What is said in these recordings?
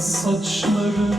saçların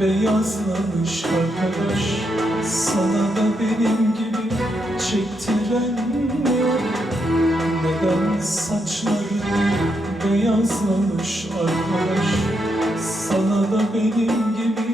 beyazlamış arkadaş Sana da benim gibi çektiren var? Neden saçların beyazlamış arkadaş Sana da benim gibi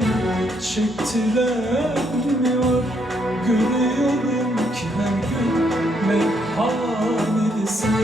çektiren mi var? Görüyorum ki her gün meyhanedesin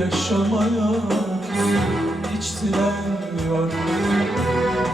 Yaşamaya mi var?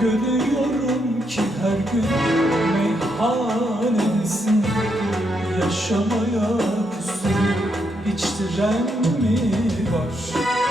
Görüyorum ki her gün meyhanedesin Yaşamaya küsüp içtiren mi var?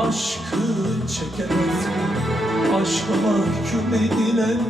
Aşkı çekemez? Aşka mahkum edilen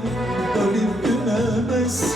garip gülemez?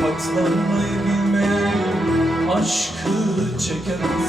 Katlanmayı bilmeyen aşkı çekemez?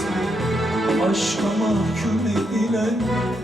Aşka mahkum edilen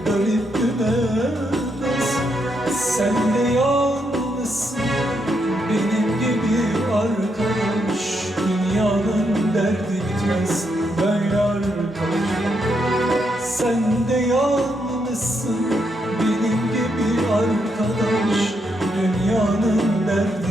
garip gülemez? Sen de yalnızsın benim gibi arkadaş Dünyanın derdi bitmez sen de yalnızsın. Benim gibi arkadaş. Dünyanın derdi.